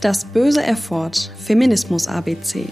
Das böse F-Wort, Feminismus ABC.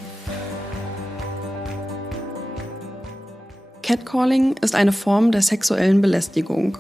Catcalling ist eine Form der sexuellen Belästigung.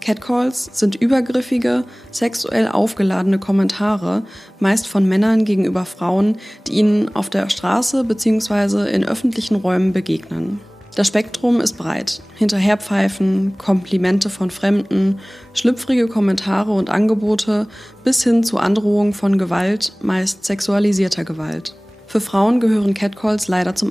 Catcalls sind übergriffige, sexuell aufgeladene Kommentare, meist von Männern gegenüber Frauen, die ihnen auf der Straße bzw. in öffentlichen Räumen begegnen. Das Spektrum ist breit. Hinterherpfeifen, Komplimente von Fremden, schlüpfrige Kommentare und Angebote bis hin zu Androhung von Gewalt, meist sexualisierter Gewalt. Für Frauen gehören Catcalls leider zum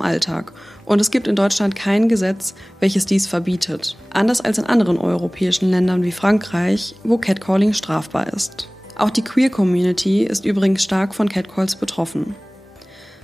Alltag und es gibt in Deutschland kein Gesetz, welches dies verbietet. Anders als in anderen europäischen Ländern wie Frankreich, wo Catcalling strafbar ist. Auch die Queer Community ist übrigens stark von Catcalls betroffen.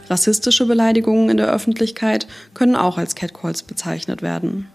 Rassistische Beleidigungen in der Öffentlichkeit können auch als Catcalls bezeichnet werden.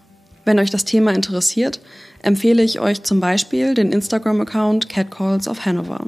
Wenn euch das Thema interessiert, empfehle ich euch zum Beispiel den Instagram-Account Catcalls of Hanover.